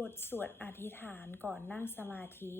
บทสวดอธิษฐานก่อนนั่งสมาธิ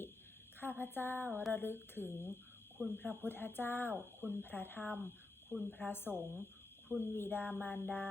ข้าพเจ้าระลึกถึง คุณพระพุทธเจ้า คุณพระธรรม คุณพระสงฆ์ คุณวิดามารดา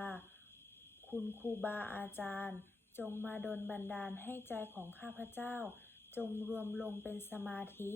คุณครูบาอาจารย์ จงมาดลบันดาลให้ใจของข้าพเจ้า จงรวมลงเป็นสมาธิ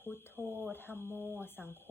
พุทโธธัมโม สังโฆ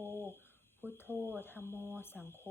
พุทโธธัมโม สังโฆ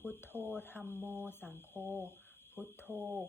พุทโธธัมโม สังโฆ พุทโธ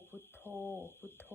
พุทโธพุทโธ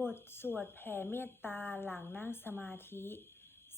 บทสวดแผ่เมตตาหลังนั่งสมาธิ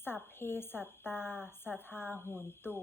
สัพเพสัตตาสทาโหนตุ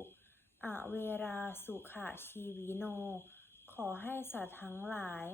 อเวราสุขะชีวิโน ขอให้สัตว์ทั้งหลาย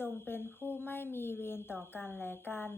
จงเป็นผู้ไม่มีเวรต่อกันและกัน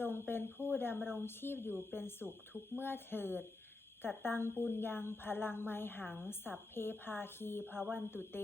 จงเป็นผู้ดำรงชีพอยู่เป็นสุขทุกเมื่อเถิดกตังปุญญังพลังไมหัง สัพเพภาคีภวันตุเต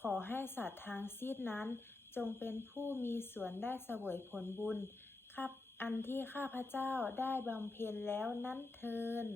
ขอให้สัตว์ทางซีดนั้น จงเป็นผู้มีส่วนได้เสวยผลบุญครับอันที่ข้าพเจ้าได้บำเพ็ญแล้วนั้นเทิน